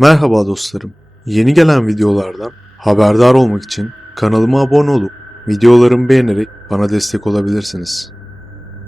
Merhaba dostlarım. Yeni gelen videolardan haberdar olmak için kanalıma abone olup videolarımı beğenerek bana destek olabilirsiniz.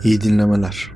İyi dinlemeler.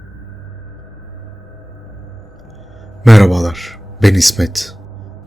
Merhabalar, ben İsmet.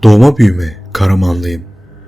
Doğma büyüme Karamanlıyım.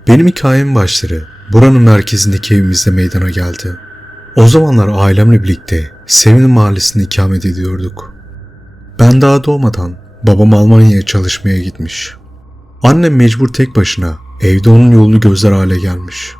Benim hikayem başları buranın merkezindeki evimizde meydana geldi. O zamanlar ailemle birlikte Sevin Mahallesi'nde ikamet ediyorduk. Ben daha doğmadan babam Almanya'ya çalışmaya gitmiş. Annem mecbur tek başına evde onun yolunu gözler hale gelmiş.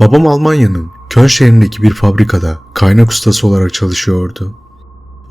Babam Almanya'nın Köln şehrindeki bir fabrikada kaynak ustası olarak çalışıyordu.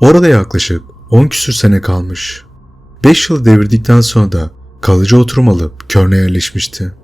Orada yaklaşık 10 küsür sene kalmış. 5 yıl devirdikten sonra da kalıcı oturum alıp Köln'e yerleşmişti.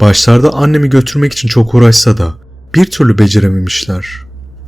Başlarda annemi götürmek için çok uğraşsa da bir türlü becerememişler.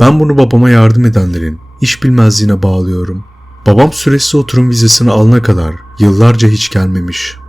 Ben bunu babama yardım edenlerin iş bilmezliğine bağlıyorum. Babam süresiz oturum vizesini alana kadar yıllarca hiç gelmemiş.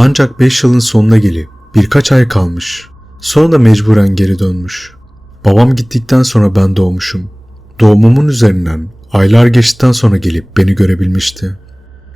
Ancak 5 yılın sonuna gelip birkaç ay kalmış. Sonra da mecburen geri dönmüş. Babam gittikten sonra ben doğmuşum. Doğumumun üzerinden aylar geçtikten sonra gelip beni görebilmişti.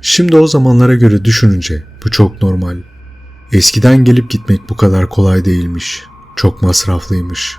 Şimdi o zamanlara göre düşününce bu çok normal. Eskiden gelip gitmek bu kadar kolay değilmiş. Çok masraflıymış.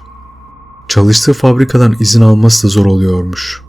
Çalıştığı fabrikadan izin alması da zor oluyormuş.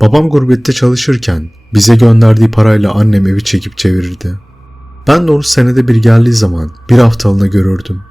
Babam gurbette çalışırken bize gönderdiği parayla annem evi çekip çevirirdi. Ben de onu senede bir geldiği zaman bir haftalığına görürdüm.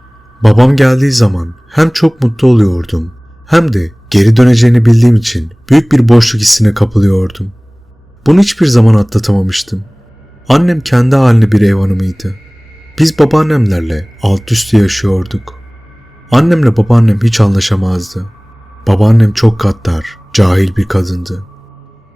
Babam geldiği zaman hem çok mutlu oluyordum hem de geri döneceğini bildiğim için büyük bir boşluk hissine kapılıyordum. Bunu hiçbir zaman atlatamamıştım. Annem kendi haline bir ev hanımıydı. Biz babaannemlerle alt üstü yaşıyorduk. Annemle babaannem hiç anlaşamazdı. Babaannem çok gaddar, cahil bir kadındı.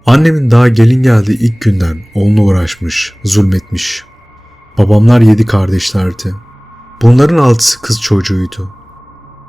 Annemin daha gelin geldiği ilk günden onunla uğraşmış, zulmetmiş. Babamlar yedi kardeşlerdi. Bunların altısı kız çocuğuydu.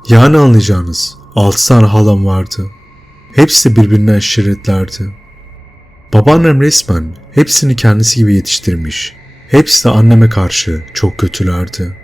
Yani anlayacağınız altı tane halam vardı. Hepsi de birbirinden şirretlerdi. Babaannem resmen hepsini kendisi gibi yetiştirmiş. Hepsi de anneme karşı çok kötülerdi.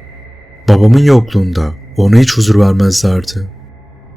Babamın yokluğunda ona hiç huzur vermezlerdi.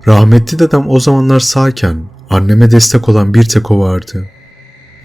Rahmetli dedem o zamanlar sağken anneme destek olan bir tek o vardı.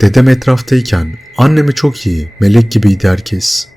Dedem etraftayken annemi çok iyi, melek gibiydi herkes.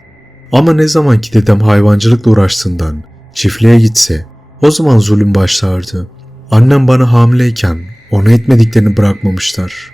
Ama ne zaman ki dedem hayvancılıkla uğraştığından çiftliğe gitse o zaman zulüm başlardı. Annem bana hamileyken ona etmediklerini bırakmamışlar.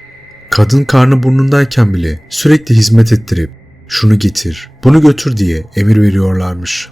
Kadın karnı burnundayken bile sürekli hizmet ettirip şunu getir, bunu götür diye emir veriyorlarmış.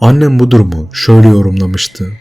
Annem bu durumu şöyle yorumlamıştı.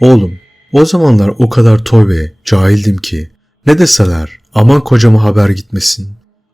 Oğlum, o zamanlar o kadar toy ve cahildim ki ne deseler aman kocama haber gitmesin.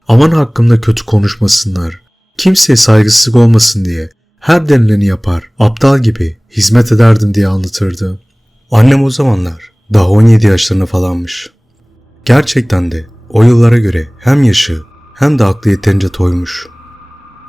Aman hakkımda kötü konuşmasınlar. Kimseye saygısızlık olmasın diye her denileni yapar, aptal gibi hizmet ederdim diye anlatırdı. Annem o zamanlar daha 17 yaşlarına falanmış. Gerçekten de o yıllara göre hem yaşı hem de aklı yeterince toymuş.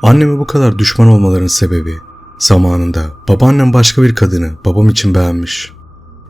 Anneme bu kadar düşman olmaların sebebi zamanında babaannem başka bir kadını babam için beğenmiş.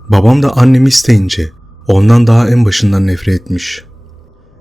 Babam da annemi isteyince ondan daha en başından nefret etmiş.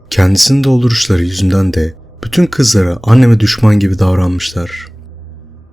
Kendisinin dolduruşları yüzünden de bütün kızlara anneme düşman gibi davranmışlar.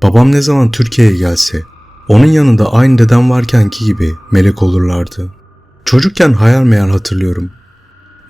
Babam ne zaman Türkiye'ye gelse onun yanında aynı dedem varkenki gibi melek olurlardı. Çocukken hayal meyal hatırlıyorum.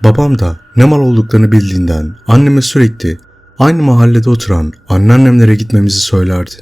Babam da ne mal olduklarını bildiğinden anneme sürekli aynı mahallede oturan anneannemlere gitmemizi söylerdi.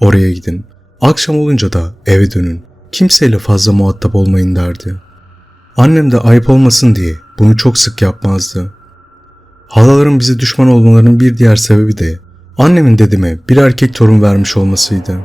Oraya gidin. Akşam olunca da eve dönün. Kimseyle fazla muhatap olmayın derdi. Annem de ayıp olmasın diye bunu çok sık yapmazdı. Halaların bize düşman olmalarının bir diğer sebebi de annemin dedeme bir erkek torun vermiş olmasıydı.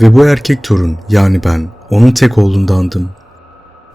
Ve bu erkek torun yani ben onun tek oğlundandım.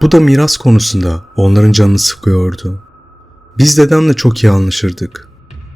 Bu da miras konusunda onların canını sıkıyordu. Biz dedemle çok iyi anlaşırdık.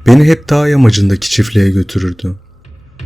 Beni hep dağ yamacındaki çiftliğe götürürdü.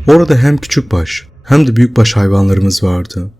Orada hem küçükbaş hem de büyükbaş hayvanlarımız vardı.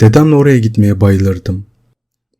Dedemle oraya gitmeye bayılırdım.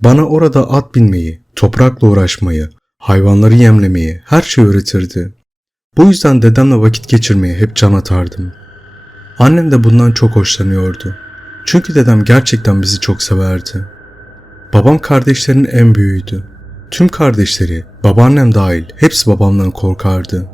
Bana orada at binmeyi, toprakla uğraşmayı, hayvanları yemlemeyi, her şeyi öğretirdi. Bu yüzden dedemle vakit geçirmeye hep can atardım. Annem de bundan çok hoşlanıyordu. Çünkü dedem gerçekten bizi çok severdi. Babam kardeşlerin en büyüğüydü. Tüm kardeşleri, babaannem dahil hepsi babamdan korkardı.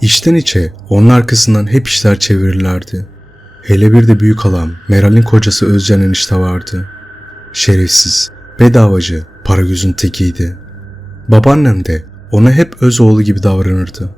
İçten içe onun arkasından hep işler çevirirlerdi. Hele bir de büyük halam Meral'in kocası Özcan enişte vardı. Şerefsiz, bedavacı, para gözün tekiydi. Babaannem de ona hep öz oğlu gibi davranırdı.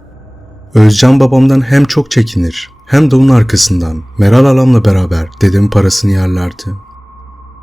Özcan babamdan hem çok çekinir hem de onun arkasından Meral Alam'la beraber dedemin parasını yerlerdi.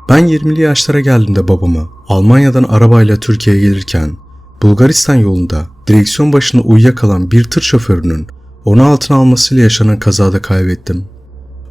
Ben 20'li yaşlara geldiğimde babamı Almanya'dan arabayla Türkiye'ye gelirken Bulgaristan yolunda direksiyon başında uyuyakalan bir tır şoförünün onu altına almasıyla yaşanan kazada kaybettim.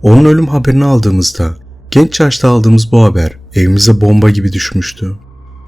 Onun ölüm haberini aldığımızda genç yaşta aldığımız bu haber evimize bomba gibi düşmüştü.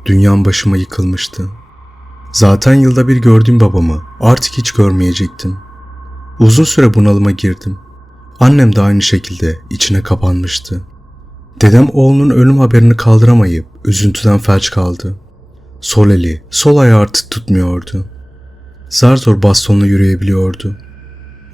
Dünyam başıma yıkılmıştı. Zaten yılda bir gördüğüm babamı artık hiç görmeyecektim. Uzun süre bunalıma girdim. Annem de aynı şekilde içine kapanmıştı. Dedem oğlunun ölüm haberini kaldıramayıp üzüntüden felç kaldı. Sol eli, sol ayağı artık tutmuyordu. Zar zor bastonla yürüyebiliyordu.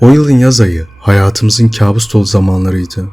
O yılın yaz ayı hayatımızın kabus dolu zamanlarıydı.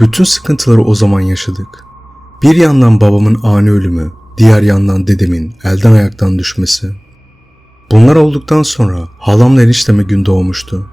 Bütün sıkıntıları o zaman yaşadık. Bir yandan babamın ani ölümü, diğer yandan dedemin elden ayaktan düşmesi. Bunlar olduktan sonra halamla enişteme gün doğmuştu.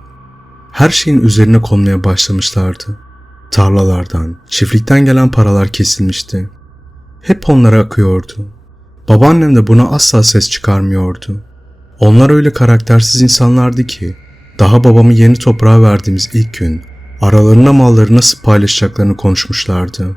Her şeyin üzerine konmaya başlamışlardı. Tarlalardan, çiftlikten gelen paralar kesilmişti. Hep onlara akıyordu. Babaannem de buna asla ses çıkarmıyordu. Onlar öyle karaktersiz insanlardı ki daha babamı yeni toprağa verdiğimiz ilk gün aralarında malları nasıl paylaşacaklarını konuşmuşlardı.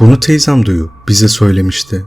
Bunu teyzem duyup bize söylemişti.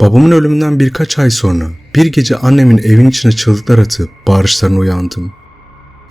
Babamın ölümünden birkaç ay sonra bir gece annemin evin içine çığlıklar atıp bağırışlarına uyandım.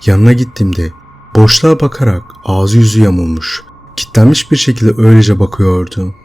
Yanına gittiğimde boşluğa bakarak ağzı yüzü yamulmuş, kitlenmiş bir şekilde öylece bakıyordu.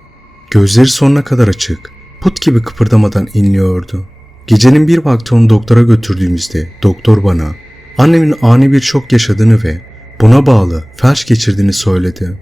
Gözleri sonuna kadar açık, put gibi kıpırdamadan inliyordu. Gecenin bir vakti onu doktora götürdüğümüzde doktor bana annemin ani bir şok yaşadığını ve buna bağlı felç geçirdiğini söyledi.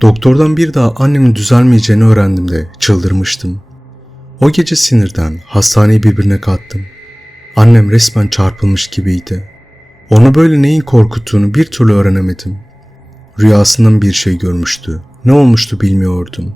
Doktordan bir daha annemin düzelmeyeceğini öğrendiğimde çıldırmıştım. O gece sinirden hastaneyi birbirine kattım. Annem resmen çarpılmış gibiydi. Onu böyle neyin korkuttuğunu bir türlü öğrenemedim. Rüyasından bir şey görmüştü. Ne olmuştu bilmiyordum.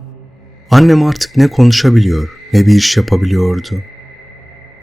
Annem artık ne konuşabiliyor ne bir iş yapabiliyordu.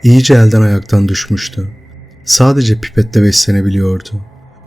İyice elden ayaktan düşmüştü. Sadece pipetle beslenebiliyordu.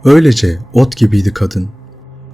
Öylece ot gibiydi kadın.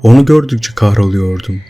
Onu gördükçe kahroluyordum.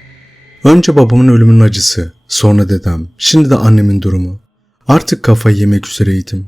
Önce babamın ölümünün acısı, sonra dedem, şimdi de annemin durumu. Artık kafayı yemek üzereydim.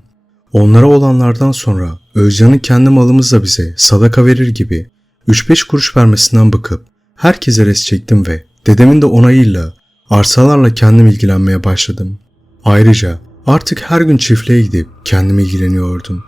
Onlara olanlardan sonra Özcan'ın kendi malımızla bize sadaka verir gibi 3-5 kuruş vermesinden bıkıp herkese res çektim ve dedemin de onayıyla arsalarla kendim ilgilenmeye başladım. Ayrıca artık her gün çiftliğe gidip kendim ilgileniyordum.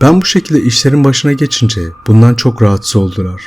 Ben bu şekilde işlerin başına geçince bundan çok rahatsız oldular.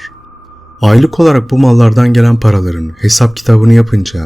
Aylık olarak bu mallardan gelen paraların hesap kitabını yapınca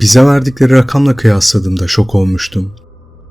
bize verdikleri rakamla kıyasladığımda şok olmuştum.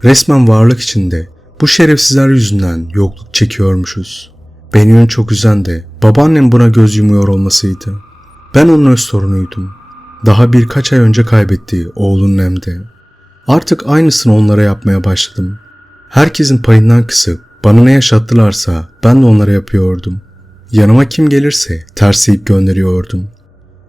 Resmen varlık içinde bu şerefsizler yüzünden yokluk çekiyormuşuz. Beni en çok üzen de babaannem buna göz yumuyor olmasıydı. Ben onun öz sorunuydum. Daha birkaç ay önce kaybettiği oğlunun hem de. Artık aynısını onlara yapmaya başladım. Herkesin payından kısıp bana ne yaşattılarsa ben de onlara yapıyordum. Yanıma kim gelirse tersleyip gönderiyordum.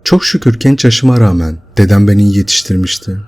Çok şükür genç yaşıma rağmen dedem beni yetiştirmişti.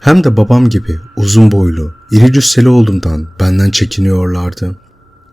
Hem de babam gibi uzun boylu, iri cüsseli olduğumdan benden çekiniyorlardı.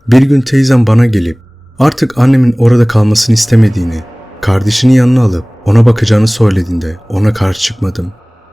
Bir gün teyzem bana gelip artık annemin orada kalmasını istemediğini, kardeşini yanına alıp ona bakacağını söylediğinde ona karşı çıkmadım.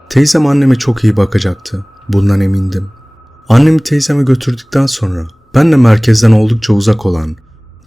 Teyzem anneme çok iyi bakacaktı. Bundan emindim. Annemi teyzeme götürdükten sonra ben de merkezden oldukça uzak olan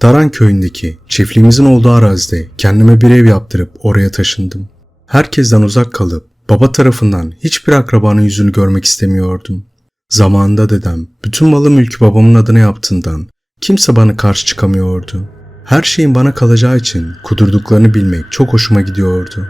Daran köyündeki çiftliğimizin olduğu arazide kendime bir ev yaptırıp oraya taşındım. Herkesten uzak kalıp baba tarafından hiçbir akrabanın yüzünü görmek istemiyordum. Zamanında dedem bütün malı mülkü babamın adına yaptığından kimse bana karşı çıkamıyordu. Her şeyin bana kalacağı için kudurduklarını bilmek çok hoşuma gidiyordu.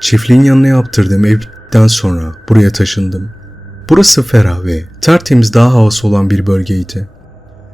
Çiftliğin yanına yaptırdığım ev bittikten sonra buraya taşındım. Burası ferah ve tertemiz dağ havası olan bir bölgeydi.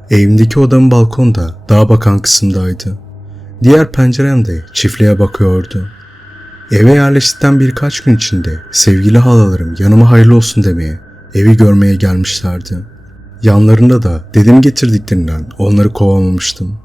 Evimdeki odamın balkonda dağa bakan kısımdaydı. Diğer pencerem de çiftliğe bakıyordu. Eve yerleştikten birkaç gün içinde sevgili halalarım yanıma hayırlı olsun demeye, evi görmeye gelmişlerdi. Yanlarında da dedem getirdiklerinden onları kovamamıştım.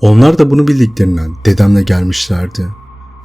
Onlar da bunu bildiklerinden dedemle gelmişlerdi.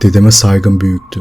Dedeme saygım büyüktü.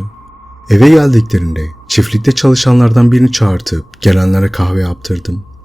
Eve geldiklerinde çiftlikte çalışanlardan birini çağırtıp gelenlere kahve yaptırdım.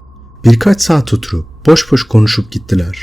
Birkaç saat oturup boş boş konuşup gittiler.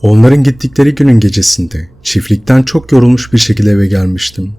Onların gittikleri günün gecesinde çiftlikten çok yorulmuş bir şekilde eve gelmiştim.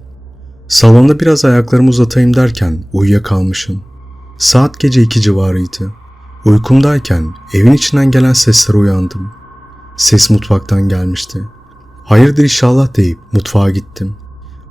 Salonda biraz ayaklarımı uzatayım derken uyuyakalmışım. Saat gece iki civarıydı. Uykumdayken evin içinden gelen seslere uyandım. Ses mutfaktan gelmişti. hayırdır inşallah deyip mutfağa gittim.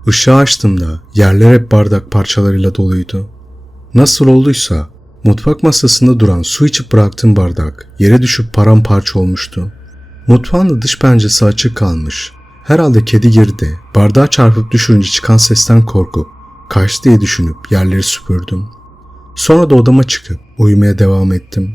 Işığı açtığımda yerler hep bardak parçalarıyla doluydu. Nasıl olduysa mutfak masasında duran su içip bıraktığım bardak yere düşüp paramparça olmuştu. Mutfağın da dış penceresi açık kalmış. Herhalde kedi girdi. Bardağı çarpıp düşürünce çıkan sesten korkup kaçtı diye düşünüp yerleri süpürdüm. Sonra da odama çıkıp uyumaya devam ettim.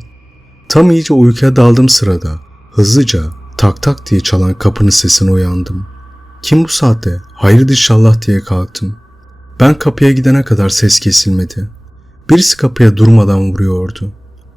Tam iyice uykuya daldığım sırada hızlıca tak tak diye çalan kapının sesine uyandım. Kim bu saatte? Hayırdır inşallah diye kalktım. Ben kapıya gidene kadar ses kesilmedi. Birisi kapıya durmadan vuruyordu.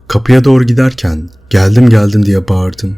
Kapıya doğru giderken geldim geldim diye bağırdım.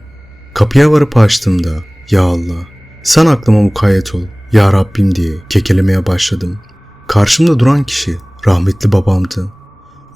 Kapıya varıp açtığımda ya Allah sen aklıma mukayyet ol ya Rabbim diye kekelemeye başladım. Karşımda duran kişi rahmetli babamdı.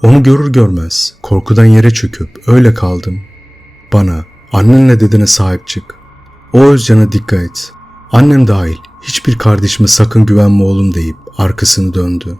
Onu görür görmez korkudan yere çöküp öyle kaldım. Bana annenle dedene sahip çık. O Özcan'a dikkat et. Annem dahil hiçbir kardeşime sakın güvenme oğlum deyip arkasını döndü.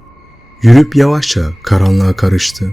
Yürüyüp yavaşça karanlığa karıştı.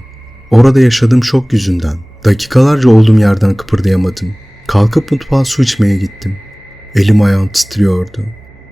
Orada yaşadığım şok yüzünden dakikalarca olduğum yerden kıpırdayamadım. Kalkıp mutfağa su içmeye gittim. Elim ayağım titriyordu.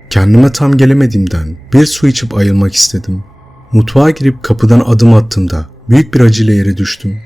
Kendime tam gelemediğimden bir su içip ayılmak istedim. Mutfağa girip kapıdan adım attığımda büyük bir acıyla yere düştüm.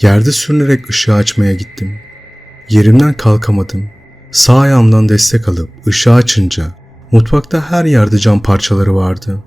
Yerde sürünerek ışığı açmaya gittim. Yerimden kalkamadım. Sağ ayağımdan destek alıp ışığı açınca mutfakta her yerde cam parçaları vardı.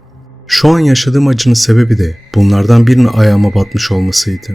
Şu an yaşadığım acının sebebi de bunlardan birinin ayağıma batmış olmasıydı.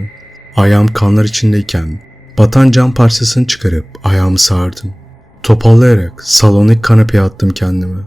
Ayağım kanlar içindeyken batan cam parçasını çıkarıp ayağımı sardım. Topallayarak salondaki kanepeye attım kendimi.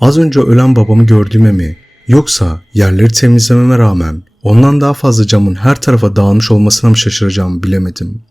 Az önce ölen babamı gördüğüme mi yoksa yerleri temizlememe rağmen ondan daha fazla camın her tarafa dağılmış olmasına mı şaşıracağımı bilemedim.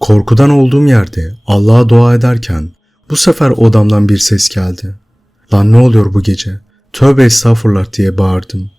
Korkudan olduğum yerde Allah'a dua ederken bu sefer odamdan bir ses geldi. Lan ne oluyor bu gece? Tövbe estağfurullah diye bağırdım.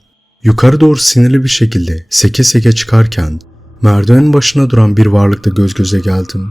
Yukarı doğru sinirli bir şekilde seke seke çıkarken merdivenin başına duran bir varlıkla göz göze geldim.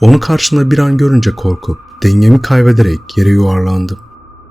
Onu karşımda bir an görünce korkup dengemi kaybederek yere yuvarlandım.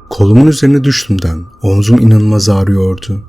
Kolumun üzerine düştüğümden omzum inanılmaz ağrıyordu.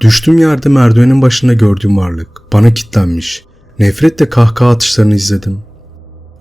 Düştüğüm yerde merdivenin başında gördüğüm varlık bana kilitlenmiş. Nefretle kahkaha atışlarını izledim.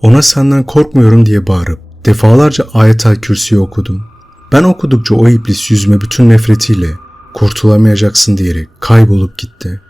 Ona senden korkmuyorum diye bağırıp defalarca ayetel kürsüyü okudum. Ben okudukça o iblis yüzüme bütün nefretiyle kurtulamayacaksın diyerek kaybolup gitti.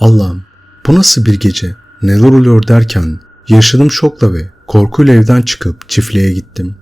Allah'ım bu nasıl bir gece neler oluyor derken yaşadığım şokla ve korkuyla evden çıkıp çiftliğe gittim.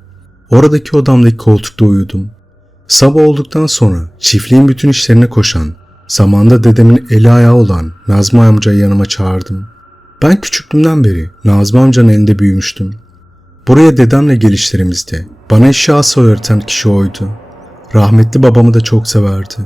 Oradaki odamdaki koltukta uyudum. Sabah olduktan sonra çiftliğin bütün işlerine koşan, zamanda dedemin eli ayağı olan Nazmi amcayı yanıma çağırdım. Ben küçüklüğümden beri Nazmi amcanın elinde büyümüştüm. Buraya dedemle gelişlerimizde bana eşyası öğreten kişi oydu. Rahmetli babamı da çok severdi.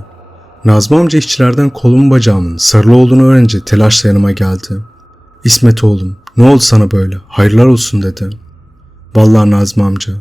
Nazmi amca işçilerden kolumun bacağımın sarılı olduğunu öğrenince telaşla yanıma geldi. İsmet oğlum ne oldu sana böyle hayırlar olsun dedi. Vallahi Nazmi amca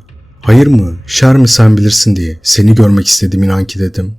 hayır mı şer mi sen bilirsin diye seni görmek istedim inan ki dedim.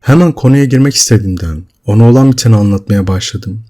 Hemen konuya girmek istediğimden ona olan biteni anlatmaya başladım.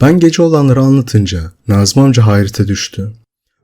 Ben gece olanları anlatınca Nazmi amca hayrete düştü.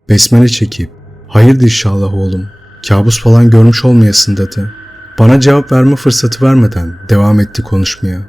Besmele çekip hayırdır inşallah oğlum kabus falan görmüş olmayasın dedi. Bana cevap verme fırsatı vermeden devam etti konuşmaya.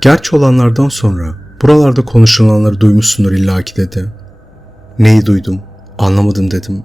Gerçi olanlardan sonra buralarda konuşulanları duymuşsundur illaki dedi. Neyi duydum? Anlamadım dedim.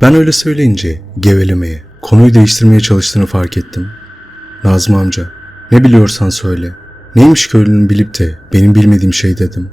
Ben öyle söyleyince gevelemeye, konuyu değiştirmeye çalıştığını fark ettim. Nazmi amca, ne biliyorsan söyle. Neymiş köylünün bilip de benim bilmediğim şey dedim.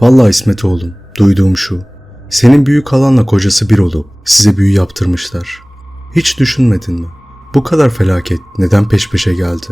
Vallahi İsmet oğlum, duyduğum şu. Senin büyük halanla kocası bir olup size büyü yaptırmışlar. Hiç düşünmedin mi? Bu kadar felaket neden peş peşe geldi?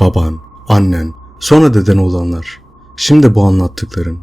Baban, annen, sonra deden olanlar. Şimdi bu anlattıkların.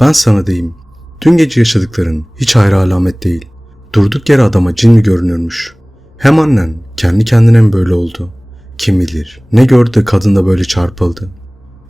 Ben sana diyeyim. Dün gece yaşadıkların hiç hayra alamet değil. Durduk yere adama cin mi görünürmüş? Hem annen kendi kendine mi böyle oldu? Kim bilir ne gördü kadın da böyle çarpıldı.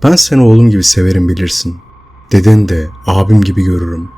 Ben seni oğlum gibi severim bilirsin. Deden de abim gibi görürüm.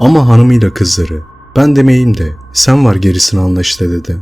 Ama hanımıyla kızları ben demeyeyim de sen var gerisini anla işte dedi.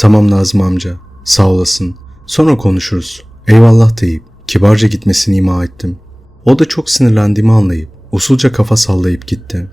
Tamam Nazım amca sağ olasın sonra konuşuruz. Eyvallah deyip kibarca gitmesini ima ettim. O da çok sinirlendiğimi anlayıp usulca kafa sallayıp gitti.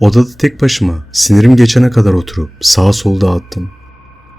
Odada tek başıma sinirim geçene kadar oturup sağa solda attım.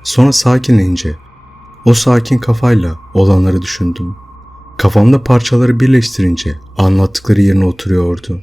Sonra sakinleyince o sakin kafayla olanları düşündüm. Kafamda parçaları birleştirince anlattıkları yerine oturuyordu.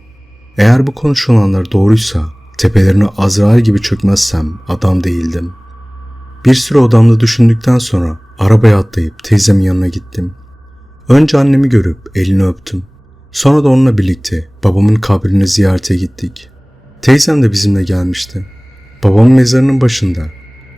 Eğer bu konuşulanlar doğruysa tepelerine Azrail gibi çökmezsem adam değildim. Bir süre odamda düşündükten sonra arabaya atlayıp teyzemin yanına gittim. Önce annemi görüp elini öptüm. Sonra da onunla birlikte babamın kabrini ziyarete gittik. Teyzem de bizimle gelmişti. Babamın mezarının başında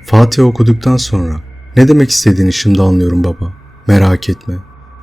Fatiha okuduktan sonra ne demek istediğini şimdi anlıyorum baba. Merak etme.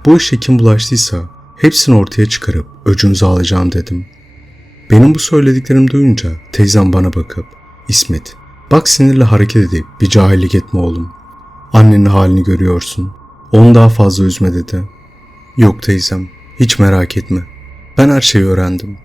Bu işe kim bulaştıysa hepsini ortaya çıkarıp öcünüzü alacağım dedim. Benim bu söylediklerimi duyunca teyzem bana bakıp İsmet bak sinirle hareket edip bir cahillik etme oğlum. Annenin halini görüyorsun. Onu daha fazla üzme dedi. Yok teyzem hiç merak etme. Ben her şeyi öğrendim.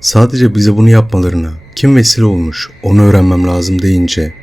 Sadece bize bunu yapmalarına kim vesile olmuş onu öğrenmem lazım deyince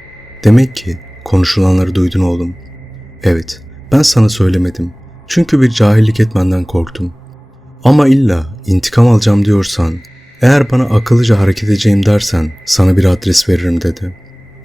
demek ki konuşulanları duydun oğlum. Evet ben sana söylemedim. Çünkü bir cahillik etmenden korktum. Ama illa intikam alacağım diyorsan, eğer bana akıllıca hareket edeceğim dersen sana bir adres veririm dedi.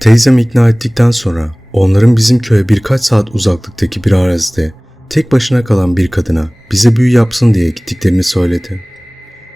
Teyzem ikna ettikten sonra onların bizim köye birkaç saat uzaklıktaki bir arazide tek başına kalan bir kadına bize büyü yapsın diye gittiklerini söyledi.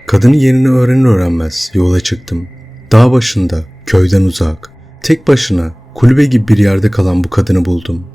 Kadının yerini öğrenir öğrenmez yola çıktım. Dağ başında, köyden uzak, tek başına kulübe gibi bir yerde kalan bu kadını buldum.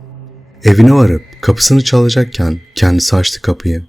Evine varıp kapısını çalacakken kendisi açtı kapıyı.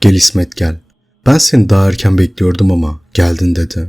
Gel İsmet gel. Ben seni daha erken bekliyordum ama geldin dedi.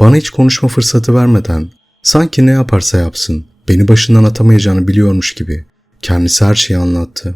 Bana hiç konuşma fırsatı vermeden sanki ne yaparsa yapsın beni başından atamayacağını biliyormuş gibi kendisi her şeyi anlattı.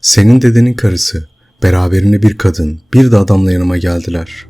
Senin dedenin karısı, beraberinde bir kadın, bir de adamla yanıma geldiler.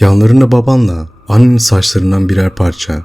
Yanlarında babanla annenin saçlarından birer parça,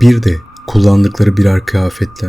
bir de kullandıkları birer kıyafetle.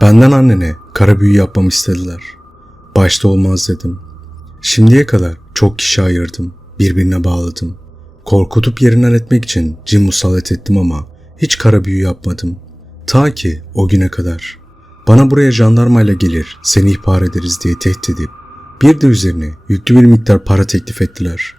Benden annene kara büyü yapmamı istediler. Başta olmaz dedim. Şimdiye kadar çok kişi ayırdım, birbirine bağladım. Korkutup yerinden etmek için cin musallat ettim ama hiç kara büyü yapmadım. Ta ki o güne kadar. Bana buraya jandarmayla gelir, seni ihbar ederiz diye tehdit edip bir de üzerine yüklü bir miktar para teklif ettiler.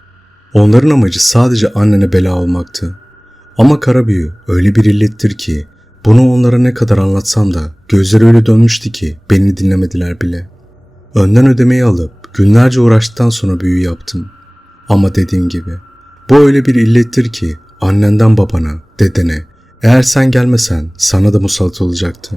Onların amacı sadece annene bela olmaktı. Ama kara büyü öyle bir illettir ki bunu onlara ne kadar anlatsam da gözleri öyle dönmüştü ki beni dinlemediler bile. Önden ödemeyi alıp günlerce uğraştıktan sonra büyü yaptım. Ama dediğim gibi bu öyle bir illettir ki annenden babana, dedene eğer sen gelmesen sana da musallat olacaktı.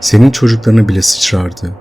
Senin çocuklarına bile sıçrardı.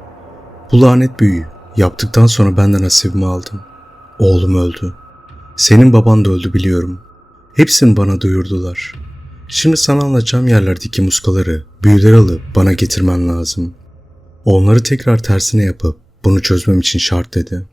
Bu lanet büyüyü yaptıktan sonra benden nasibimi aldım. Oğlum öldü. Senin baban da öldü biliyorum. Hepsini bana duyurdular. Şimdi sana anlatacağım yerlerdeki muskaları, büyüleri alıp bana getirmen lazım. Onları tekrar tersine yapıp bunu çözmem için şart dedi.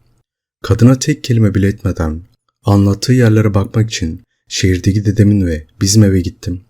Kadına tek kelime bile etmeden anlattığı yerlere bakmak için şehirdeki dedemin ve bizim eve gittim.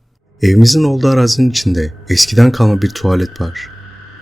Evimizin olduğu arazinin içinde eskiden kalma bir tuvalet var.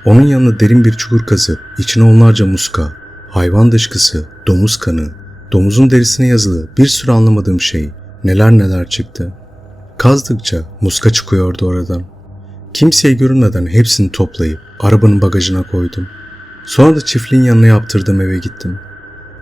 Onun yanına derin bir çukur kazıp içine onlarca muska, hayvan dışkısı, domuz kanı, domuzun derisine yazılı bir sürü anlamadığım şey neler neler çıktı. Kazdıkça muska çıkıyordu oradan. Kimseye görünmeden hepsini toplayıp arabanın bagajına koydum. Sonra da çiftliğin yanına yaptırdığım eve gittim.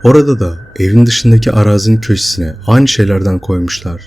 Orada da evin dışındaki arazinin köşesine aynı şeylerden koymuşlar.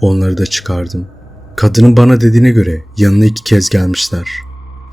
Onları da çıkardım. Kadının bana dediğine göre yanına iki kez gelmişler.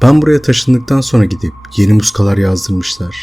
Ben buraya taşındıktan sonra gidip yeni muskalar yazdırmışlar.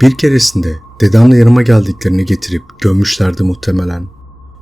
Bir keresinde dedemle yanıma geldiklerini getirip gömmüşlerdi muhtemelen.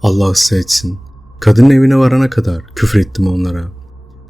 Allah ıslah etsin. Kadının evine varana kadar küfrettim onlara.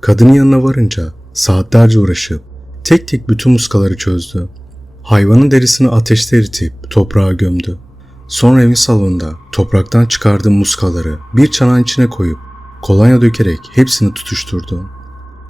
Kadının yanına varınca saatlerce uğraşıp tek tek bütün muskaları çözdü. Hayvanın derisini ateşte eritip toprağa gömdü. Sonra evin salonunda topraktan çıkardığım muskaları bir çanağın içine koyup kolonya dökerek hepsini tutuşturdu.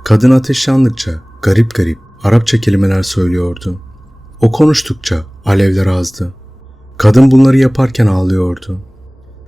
Kadın ateş yandıkça garip garip Arapça kelimeler söylüyordu. O konuştukça alevler azdı. Kadın bunları yaparken ağlıyordu.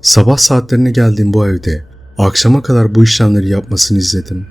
Sabah saatlerine geldiğim bu evde akşama kadar bu işlemleri yapmasını izledim.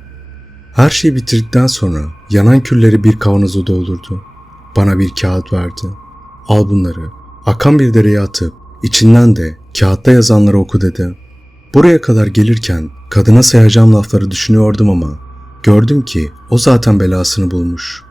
Her şeyi bitirdikten sonra yanan külleri bir kavanoza doldurdu. Bana bir kağıt verdi. Al bunları. Akan bir dereye atıp içinden de kağıtta yazanları oku dedi. Buraya kadar gelirken kadına sayacağım lafları düşünüyordum ama gördüm ki o zaten belasını bulmuş.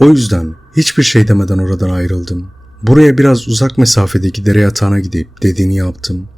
O yüzden hiçbir şey demeden oradan ayrıldım. Buraya biraz uzak mesafedeki dere yatağına gidip dediğini yaptım.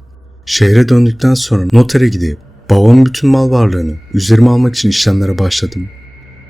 Şehre döndükten sonra notere gidip babamın bütün mal varlığını üzerime almak için işlemlere başladım.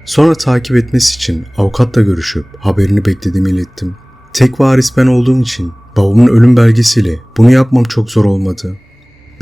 Sonra takip etmesi için avukatla görüşüp haberini beklediğimi ilettim. Tek varis ben olduğum için babamın ölüm belgesiyle bunu yapmam çok zor olmadı.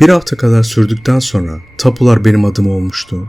Bir hafta kadar sürdükten sonra tapular benim adım olmuştu.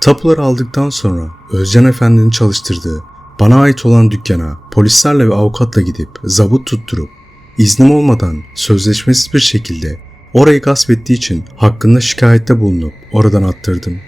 Tapuları aldıktan sonra Özcan Efendi'nin çalıştırdığı bana ait olan dükkana polislerle ve avukatla gidip zabıt tutturup iznim olmadan sözleşmesiz bir şekilde orayı gasp ettiği için hakkında şikayette bulunup oradan attırdım.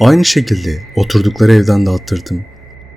Aynı şekilde oturdukları evden de attırdım.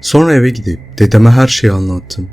Sonra eve gidip dedeme her şeyi anlattım.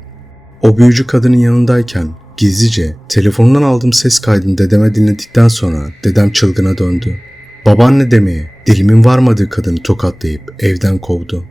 O büyücü kadının yanındayken gizlice telefonundan aldığım ses kaydını dedeme dinledikten sonra dedem çılgına döndü. Babaanne demeye dilimin varmadığı kadını tokatlayıp evden kovdu.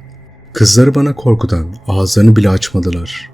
Kızları bana korkudan ağızlarını bile açmadılar.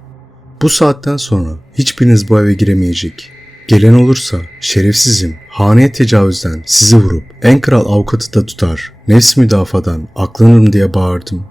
Bu saatten sonra hiçbiriniz bu eve giremeyecek. Gelen olursa şerefsizim, haneye tecavüzden sizi vurup en kral avukatı da tutar, nefs müdafadan aklanırım diye bağırdım.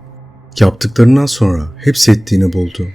Yaptıklarından sonra hepsi ettiğini buldu.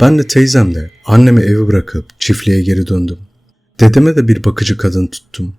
Ben de teyzemle annemi evi bırakıp çiftliğe geri döndüm. Dedeme de bir bakıcı kadın tuttum.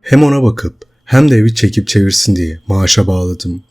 Hem ona bakıp hem de evi çekip çevirsin diye maaşa bağladım.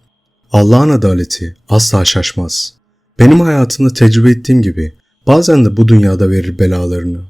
Allah'ın adaleti asla şaşmaz. Benim hayatımda tecrübe ettiğim gibi bazen de bu dünyada verir belalarını.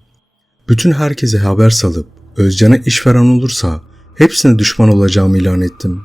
Bütün herkese haber salıp Özcan'a işveren olursa hepsine düşman olacağımı ilan ettim.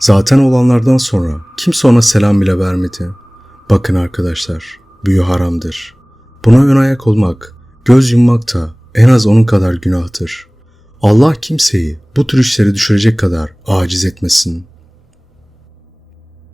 Zaten olanlardan sonra kimse ona selam bile vermedi. Bakın arkadaşlar, büyü haramdır. Buna ön ayak olmak, göz yummak da en az onun kadar günahtır. Allah kimseyi bu tür işleri düşürecek kadar aciz etmesin.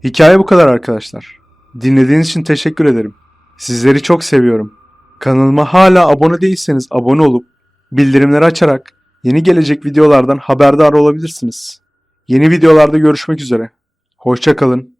Hikaye bu kadar arkadaşlar. Dinlediğiniz için teşekkür ederim. Sizleri çok seviyorum. Kanalıma hala abone değilseniz abone olup bildirimleri açarak yeni gelecek videolardan haberdar olabilirsiniz. Yeni videolarda görüşmek üzere. Hoşça kalın.